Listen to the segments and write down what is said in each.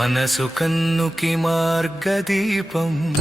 మనసు కన్నుకి మార్గదీపం.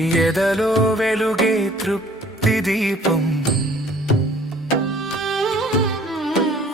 ఎదలో వెలుగే తృప్తి దీపం.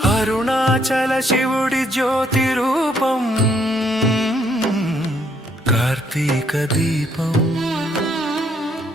అరుణాచల శివుడి జ్యోతి రూపం. కార్తీక దీపం.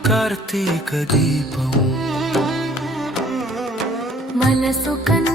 కార్తీక దీపం. మనసు కన్ను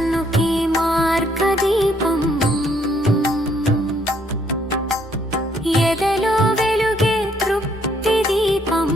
ఎదలో వెలుగే తృప్తి దీపం.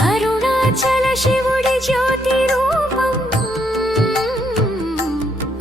అరుణాచల శివుడి జ్యోతి రూపం.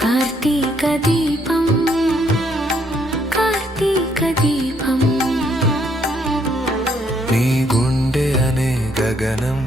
కార్తీక దీపం. కార్తీక దీపం. నీ గుండె అనే గగనం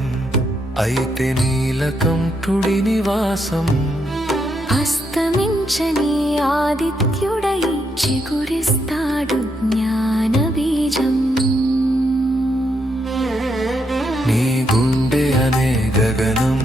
అయితే నీలకంఠుడి నివాసం. అస్తమించని ఆదిత్యుడై చిగురిస్తాడు జ్ఞాన బీజం నీ గుండె అనే గగనం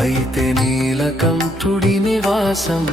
అయితే నీలకంఠుడి నివాసం.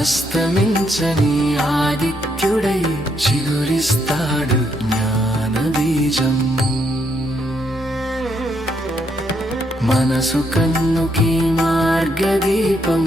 అస్తమించని ఆదిత్యుడై చిగురిస్తాడు జ్ఞాన బీజం మనసు కన్నుకి మార్గదీపం.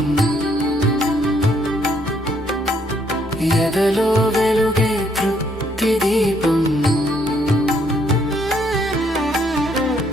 ఎదలో వెలుగే తృప్తి దీపం.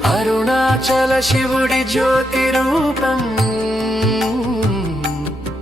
అరుణాచల శివుడి జ్యోతి రూపం.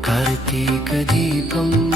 కార్తీక దీపం.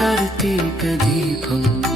కార్తీక దీపం.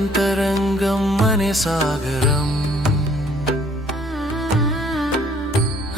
అంతరంగం అనే సాగరం.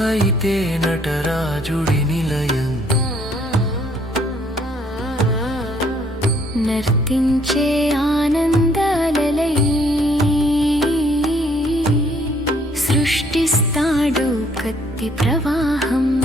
అయితే నటరాజుడి నిలయం. నర్తించే ఆనందాలలై సృష్టిస్తాడు కత్తి ప్రవాహం.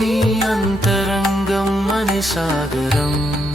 నీ అంతరంగం అనే సాగరం.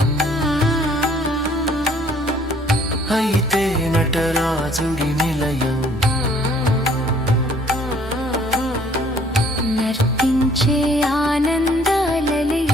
అయితే నటరాజుడి నిలయం. నర్తించే ఆనందాలలై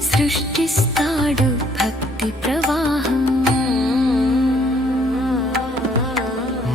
సృష్టిస్తాడు భక్తి ప్రవాహం.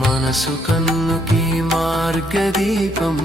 మనసు కన్నుకి మార్గదీపం.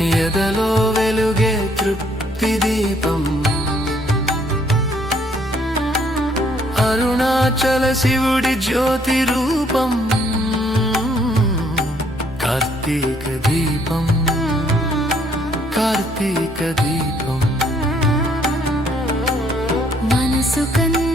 ఎదలో వెలుగే తృప్తి అరుణాచల శివుడి జ్యోతి రూపం కార్తీక దీపం కార్తీక దీపం. మనసు కన్నా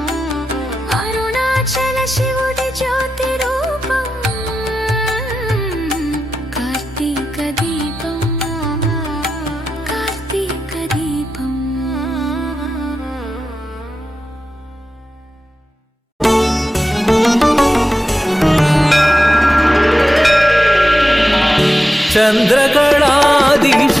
చంద్రకళాదీశ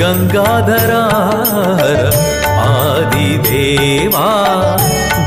గంగాధరార ఆదిదేవా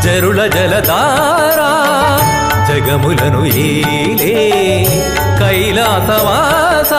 జరుల జలధారా జగములను ఏలే కైలాసవాస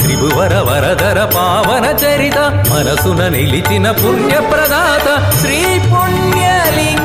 త్రిభువర వరదర పావన చరిత మనసున నిలిచిన పుణ్యప్రదాత శ్రీ పుణ్యలింగేశ్వర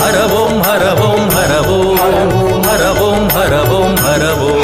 హరవం హరవం హరవో హర ఓం హర ఓం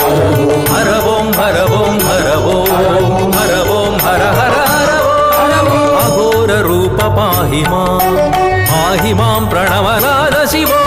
హర ఓం హర ఓం హర ఓం హర ఓం హర హర హర అఘోర రూప పాహి మాం పాహి మాం ప్రణవనాద శివో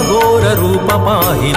అఘోర రూప పాహి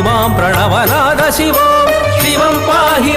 మాం ప్రణవనాద శివో శివం పాహి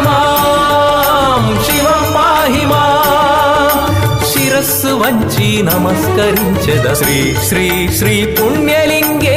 శివం పాహి శిరస్సు వంచి నమస్కరించద శ్రీ శ్రీ శ్రీ పుణ్యలింగేశ్వరా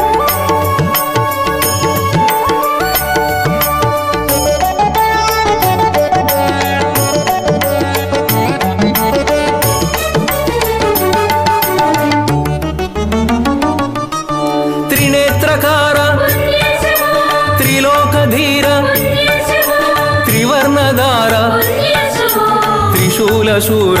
శూర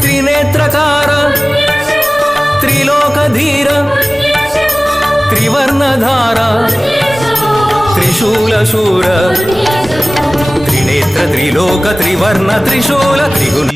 త్రినేత్రకార త్రిలోకధీర త్రివర్ణధార త్రిశూలశూర త్రినేత్ర త్రిలోక త్రివర్ణ త్రిశూల త్రిగుణ.